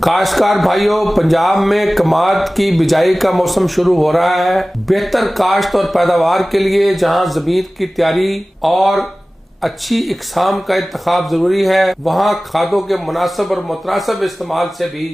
काश्तकार भाइयों, पंजाब में कमाद की बिजाई का मौसम शुरू हो रहा है। बेहतर काश्त और पैदावार के लिए जहाँ ज़मीन की तैयारी और अच्छी इकसाम का इंतखब ज़रूरी है, वहाँ खादों के मुनासब और मुतनासब इस्तेमाल से भी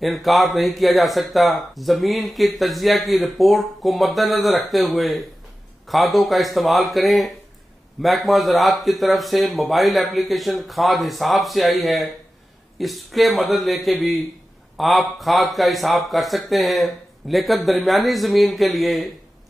इनकार नहीं किया जा सकता। ज़मीन की तजिया की रिपोर्ट को मद्देनजर रखते हुए खादों का इस्तेमाल करें। महकमा ज़रात की तरफ़ से मोबाइल एप्लीकेशन खाद हिसाब से आई है। इसके मदद लेके भी आप खाद का हिसाब कर सकते हैं। लेकिन दरमियानी ज़मीन के लिए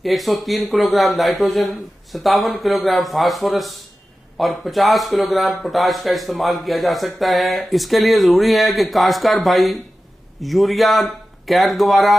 103 किलोग्राम नाइट्रोजन सतावन किलोग्राम फास्फोरस और 50 किलोग्राम पोटाश का इस्तेमाल किया जा सकता है। इसके लिए ज़रूरी है कि काश्तकार भाई यूरिया कैर गवारा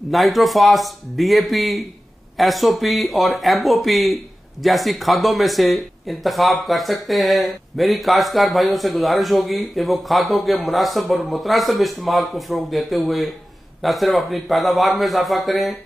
नाइट्रोफास, डीएपी, एसओपी और एमओपी जैसी खादों में से इंतखाब कर सकते हैं। मेरी काश्तकार भाइयों से गुजारिश होगी कि वो खादों के मुनासिब और मुतनासिब इस्तेमाल को फरोग देते हुए न सिर्फ़ अपनी पैदावार में इजाफा करें,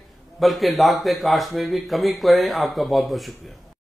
बल्कि लागत काश्त में भी कमी करें। आपका बहुत बहुत शुक्रिया।